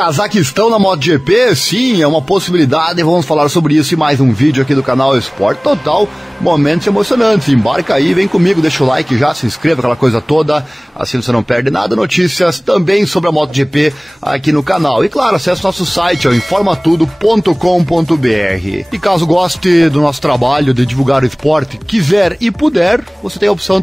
Cazaquistão na MotoGP? Sim, é uma possibilidade. Vamos falar sobre isso em mais um vídeo aqui do canal Esporte Total. Momentos emocionantes. Embarca aí, vem comigo, deixa o like já, se inscreva, aquela coisa toda. Assim você não perde nada. Notícias também sobre a MotoGP aqui no canal. E claro, acesse nosso site, é informatudo.com.br. E caso goste do nosso trabalho de divulgar o esporte, quiser e puder, você tem a opção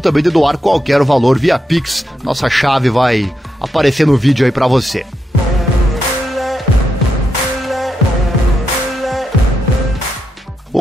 também de doar qualquer valor via Pix. Nossa chave vai aparecer no vídeo aí para você.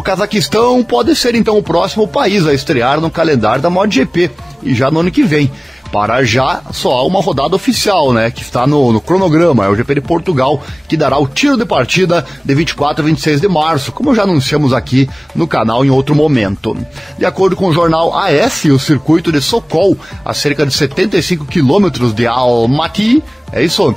Cazaquistão pode ser então o próximo país a estrear no calendário da MotoGP e já no ano que vem. Para já, só há uma rodada oficial, né? Que está no, no, cronograma, é o GP de Portugal, que dará o tiro de partida de 24 a 26 de março, como já anunciamos aqui no canal em outro momento. De acordo com o jornal AS, o circuito de Sokol, a cerca de 75 quilômetros de Almaty, é isso,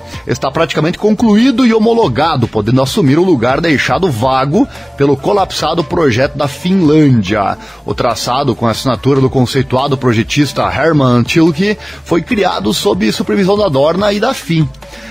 está praticamente concluído e homologado, podendo assumir o lugar deixado vago pelo colapsado projeto da Finlândia. O traçado, com a assinatura do conceituado projetista Herman Tilke, foi criado sob supervisão da Dorna e da FIM.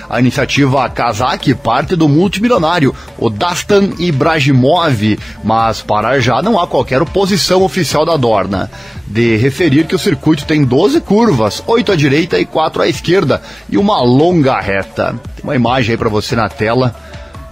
A iniciativa Kazakh parte do multimilionário, o Dastan Ibrahimov, mas para já não há qualquer oposição oficial da Dorna. De referir que o circuito tem 12 curvas, 8 à direita e 4 à esquerda, e uma longa reta. Tem uma imagem aí para você na tela,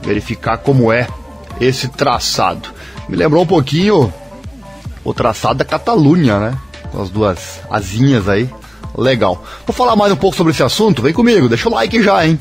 verificar como é esse traçado. Me lembrou um pouquinho o traçado da Catalunha, né? Com as duas asinhas aí legal. Vou falar mais um pouco sobre esse assunto? Vem comigo, deixa o like já, hein?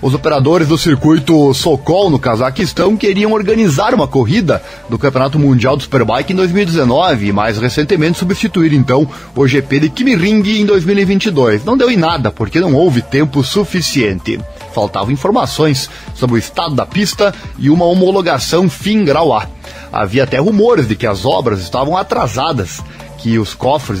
Os operadores do circuito Sokol no Cazaquistão queriam organizar uma corrida do Campeonato Mundial do Superbike em 2019 e mais recentemente substituir então o GP de Kimiring em 2022. Não deu em nada porque não houve tempo suficiente. Faltavam informações sobre o estado da pista e uma homologação fim grau A. Havia até rumores de que as obras estavam atrasadas que os cofres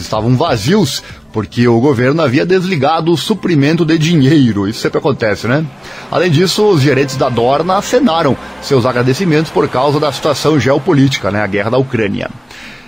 estavam vazios porque o governo havia desligado o suprimento de dinheiro. Isso sempre acontece, né? Além disso, os gerentes da Dorna acenaram seus agradecimentos por causa da situação geopolítica, né? A guerra da Ucrânia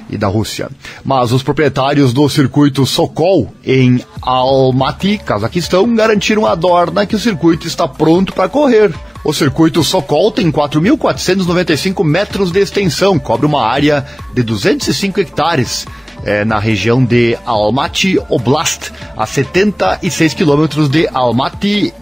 e da Rússia. Mas os proprietários do circuito Sokol em Almaty, Cazaquistão, garantiram à Dorna que o circuito está pronto para correr. O circuito Sokol tem 4.495 metros de extensão, cobre uma área de 205 hectares é, na região de Almaty Oblast, a 76 quilômetros de Almaty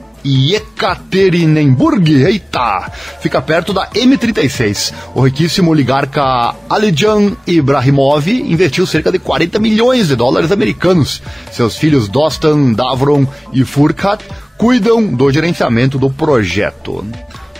Ekaterinenburg, eita, fica perto da M36. O riquíssimo oligarca Alijan Ibrahimov investiu cerca de 40 milhões de dólares americanos. Seus filhos Dostan, Davron e Furkat cuidam do gerenciamento do projeto.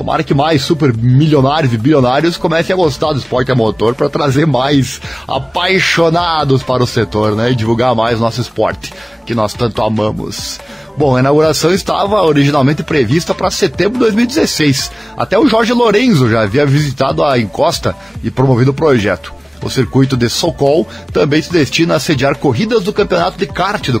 Tomara que mais super milionários e bilionários comecem a gostar do esporte a motor para trazer mais apaixonados para o setor, né? E divulgar mais nosso esporte, que nós tanto amamos. Bom, a inauguração estava originalmente prevista para setembro de 2016. Até o Jorge Lorenzo já havia visitado a encosta e promovido o projeto. O circuito de Sokol também se destina a sediar corridas do campeonato de kart do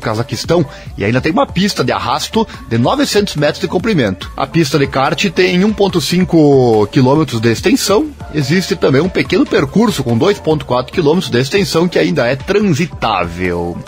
Cazaquistão e ainda tem uma pista de arrasto de 900 metros de comprimento. A pista de kart tem 1,5 quilômetros de extensão. Existe também um pequeno percurso com 2,4 quilômetros de extensão que ainda é transitável.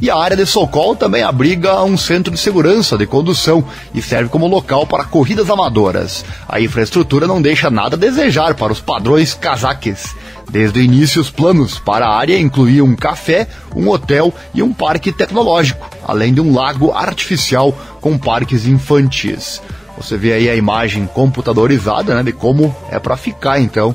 E a área de Sokol também abriga um centro de segurança de condução e serve como local para corridas amadoras. A infraestrutura não deixa nada a desejar para os padrões cazaques. Desde o início, os planos para a área incluíam um café, um hotel e um parque tecnológico, além de um lago artificial com parques infantis. Você vê aí a imagem computadorizada né, de como é para ficar então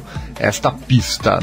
esta pista.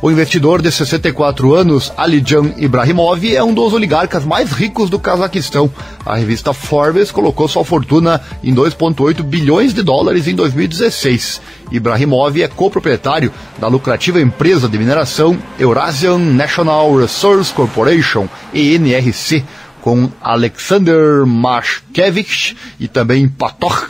O investidor de 64 anos, Alijan Ibrahimov, é um dos oligarcas mais ricos do Cazaquistão. A revista Forbes colocou sua fortuna em 2,8 bilhões de dólares em 2016. Ibrahimov é coproprietário da lucrativa empresa de mineração Eurasian National Resource Corporation, ENRC, com Alexander Mashkevich e também Patok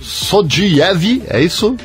Sodiev, é isso?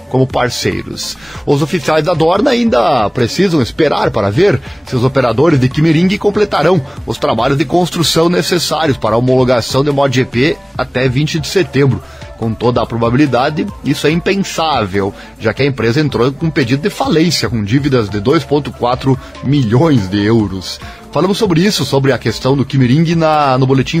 Como parceiros. Os oficiais da Dorna ainda precisam esperar para ver se os operadores de Kimiring completarão os trabalhos de construção necessários para a homologação do MotoGP até 20 de setembro, com toda a probabilidade, isso é impensável, já que a empresa entrou com um pedido de falência, com dívidas de 2,4 milhões de euros. Falamos sobre isso, sobre a questão do Kimiring na, no Boletim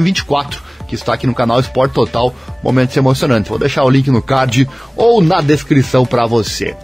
24, que está aqui no canal Esporte Total. Momentos emocionantes. Vou deixar o link no card ou na descrição para você.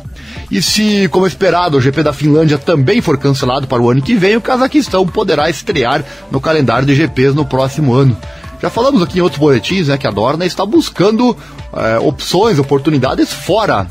E se, como esperado, o GP da Finlândia também for cancelado para o ano que vem, o Cazaquistão poderá estrear no calendário de GPs no próximo ano. Já falamos aqui em outros boletins né, que a Dorna está buscando é, opções, oportunidades fora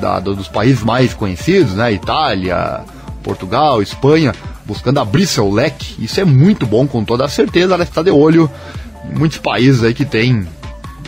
da, dos países mais conhecidos, né? Itália, Portugal, Espanha, buscando abrir seu leque. Isso é muito bom, com toda certeza. Ela está de olho em muitos países aí que tem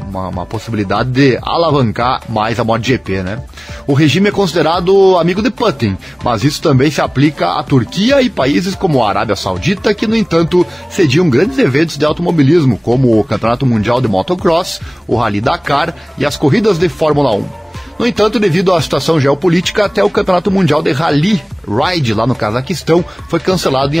uma, uma, possibilidade de alavancar mais a MotoGP, né? O regime é considerado amigo de Putin, mas isso também se aplica à Turquia e países como a Arábia Saudita, que no entanto cediam grandes eventos de automobilismo, como o Campeonato Mundial de Motocross, o Rally Dakar e as corridas de Fórmula 1. No entanto, devido à situação geopolítica, até o Campeonato Mundial de Rally Ride lá no Cazaquistão foi cancelado em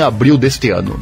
abril deste ano.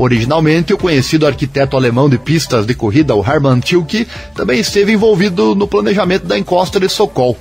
Originalmente, o conhecido arquiteto alemão de pistas de corrida, o Hermann Tilke, também esteve envolvido no planejamento da encosta de Sokol.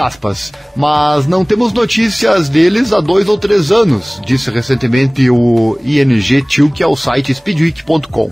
Aspas. Mas não temos notícias deles há dois ou três anos, disse recentemente o ING Tilke ao site speedweek.com.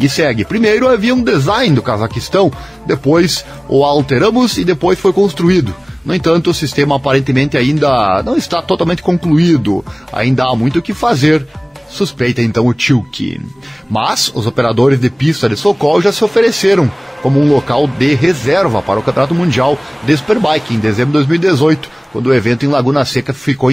E segue. Primeiro havia um design do Cazaquistão, depois o alteramos e depois foi construído. No entanto, o sistema aparentemente ainda não está totalmente concluído. Ainda há muito o que fazer suspeita então o Tilke. Mas os operadores de pista de Sokol já se ofereceram como um local de reserva para o Campeonato Mundial de Superbike em dezembro de 2018, quando o evento em Laguna Seca ficou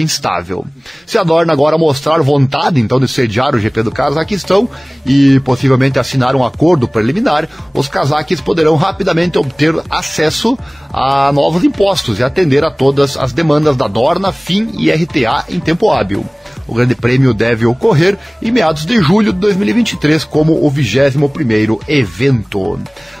instável. Se adorna agora mostrar vontade então de sediar o GP do Cazaquistão e possivelmente assinar um acordo preliminar, os cazaques poderão rapidamente obter acesso a novos impostos e atender a todas as demandas da Dorna, FIM e RTA em tempo hábil. O Grande Prêmio deve ocorrer em meados de julho de 2023 como o 21º evento.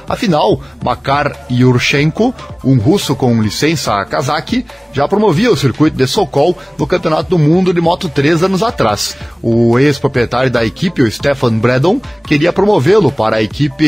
Afinal, Makar Yurchenko, um russo com licença kazakh, já promovia o circuito de Sokol no Campeonato do Mundo de Moto 3 anos atrás. O ex-proprietário da equipe, o Stefan Bredon, queria promovê-lo para a equipe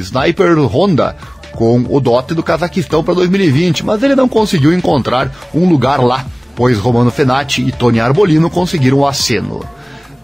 Sniper Honda, com o dote do Cazaquistão para 2020, mas ele não conseguiu encontrar um lugar lá pois Romano Fenati e Tony Arbolino conseguiram o aceno.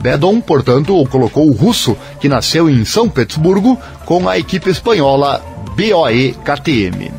Bedon, portanto, colocou o russo, que nasceu em São Petersburgo, com a equipe espanhola BOE KTM.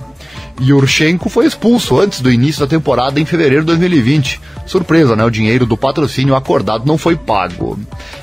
Yurchenko foi expulso antes do início da temporada em fevereiro de 2020. Surpresa, né? O dinheiro do patrocínio acordado não foi pago.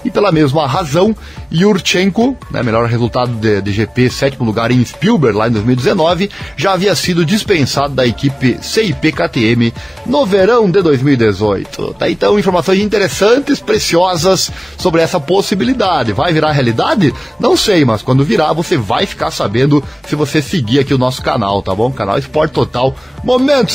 E pela mesma razão, Yurchenko, né, melhor resultado de, de GP, sétimo lugar em Spielberg lá em 2019, já havia sido dispensado da equipe CIP KTM no verão de 2018. Tá então informações interessantes, preciosas sobre essa possibilidade. Vai virar realidade? Não sei, mas quando virar você vai ficar sabendo se você seguir aqui o nosso canal, tá bom? Canal Esporte Total. Momentos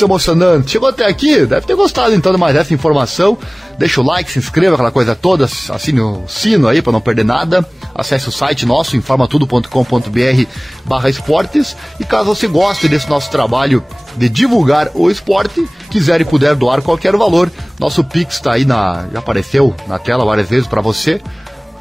emocionantes. Chegou até aqui? Deve ter gostado então de mais essa informação. Deixa o like, se inscreva, aquela coisa toda, assine o sino aí para não perder nada. Acesse o site nosso, informatudo.com.br barra esportes. E caso você goste desse nosso trabalho de divulgar o esporte, quiser e puder doar qualquer valor, nosso Pix está aí na. já apareceu na tela várias vezes para você.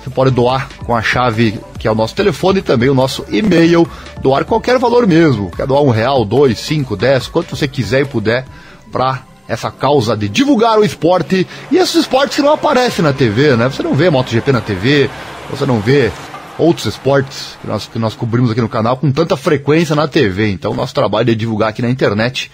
Você pode doar com a chave que é o nosso telefone e também o nosso e-mail. Doar qualquer valor mesmo. Quer doar um real, dois, cinco, dez, quanto você quiser e puder para essa causa de divulgar o esporte e esses esportes que não aparecem na TV, né? Você não vê MotoGP na TV, você não vê outros esportes que nós, que nós cobrimos aqui no canal com tanta frequência na TV. Então, nosso trabalho é divulgar aqui na internet,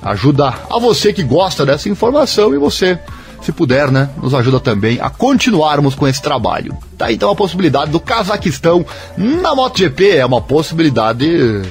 ajuda a você que gosta dessa informação e você se puder, né, nos ajuda também a continuarmos com esse trabalho. Tá então a possibilidade do Cazaquistão na MotoGP, é uma possibilidade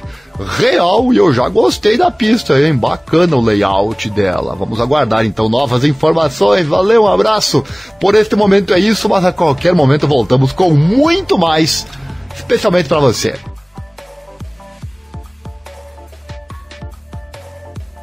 real e eu já gostei da pista, hein? Bacana o layout dela. Vamos aguardar então novas informações. Valeu, um abraço. Por este momento é isso, mas a qualquer momento voltamos com muito mais, especialmente para você.